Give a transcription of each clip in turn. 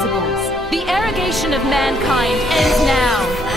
principles. The arrogation of mankind ends now.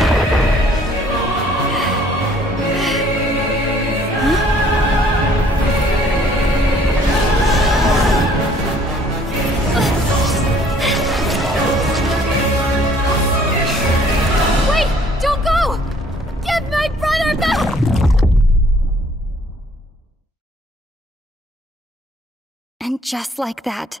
Just like that,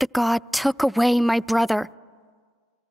the god took away my brother.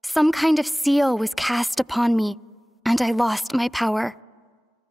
Some kind of seal was cast upon me, and I lost my power.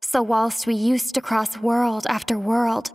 So, whilst we used to cross world after world,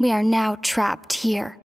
we are now trapped here.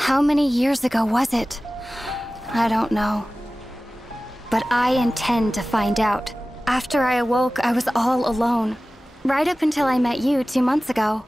How many years ago was it? I don't know. But I intend to find out. After I awoke, I was all alone. Right up until I met you two months ago.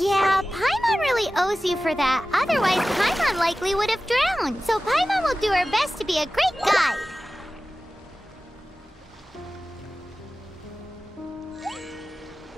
Yeah, Paimon really owes you for that. Otherwise, Paimon likely would have drowned. So Paimon will do her best to be a great guide.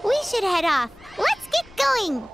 We should head off. Let's get going.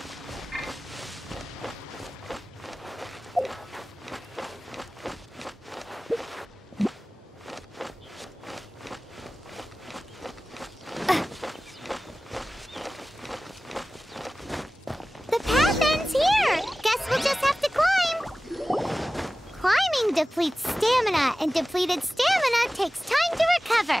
Depletes stamina, and depleted stamina takes time to recover.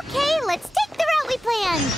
Okay, let's take the route we planned.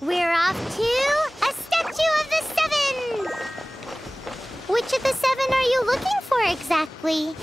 We're off to a statue of the seven. Which of the seven are you looking for exactly?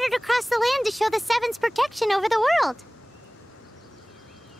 Scattered across the land to show the seven's protection over the world.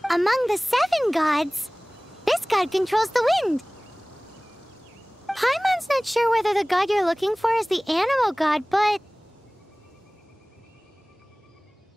Among the seven gods, This god controls the wind. Paimon's not sure whether the god you're looking for is the Anemo god, but...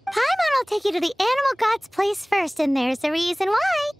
Paimon will take you to the Anemo god's place first, and there's a reason why.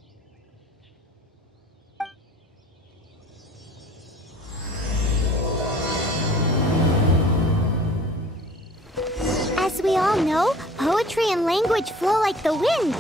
Know, poetry and language flow like the wind.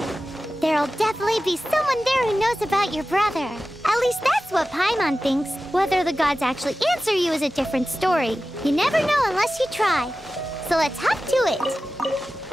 There'll definitely be someone there who knows about your brother. At least that's what Paimon thinks. Whether the gods actually answer you is a different story. You never know unless you try. So let's hop to it.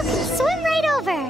You can swim right over.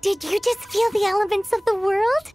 Did you just feel the elements of the world?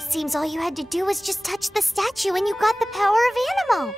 Seems all you had to do was just touch the statue and you got the power of Anemo.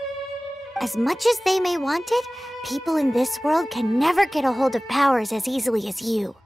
As much as they may want it, people in this world can never get a hold of powers as easily as you.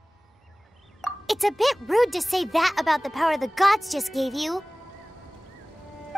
It's a bit rude to say that about the power the gods just gave you.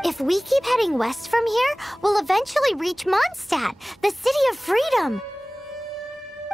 If we keep heading west from here, we'll eventually reach Mondstadt, the city of freedom.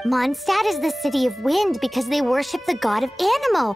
Mondstadt is the city of wind because they worship the god of Anemo.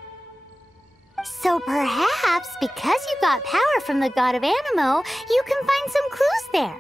So perhaps because you got power from the god of Anemo, you can find some clues there.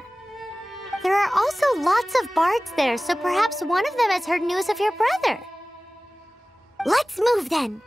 There are also lots of bards there, so perhaps one of them has heard news of your brother. Let's move then.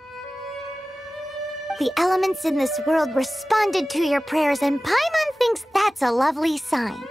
The elements in this world responded to your prayers, and Paimon thinks that's a lovely sign.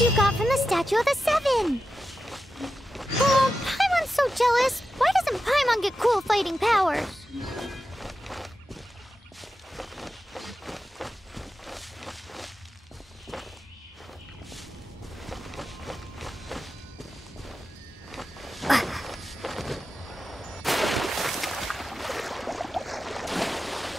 You got from the Statue of the Seven. Oh, Paimon's so jealous. Why doesn't Paimon get cool fighting powers?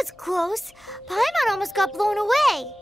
Was close. Paimon almost got blown away.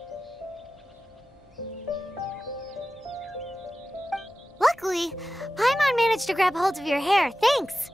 Luckily, Paimon managed to grab hold of your hair. Thanks.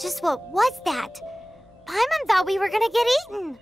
Just what was that? Paimon thought we were gonna get eaten.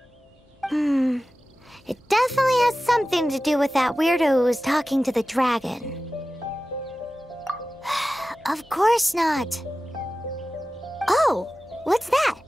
Hmm. It definitely has something to do with that weirdo who was talking to the dragon. of course not. Oh, what's that?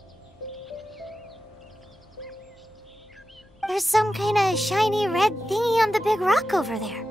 There's some kind of shiny red thingy on the big rock over there.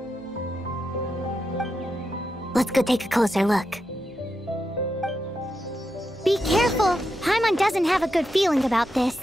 Let's go take a closer look. Be careful! Paimon doesn't have a good feeling about this.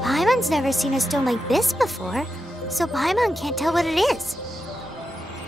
Paimon's never seen a stone like this before, so Paimon can't tell what it is.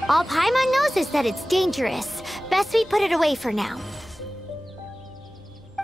All Paimon knows is that it's dangerous. Best we put it away for now.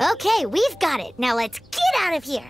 Okay, we've got it. Now let's get out of here.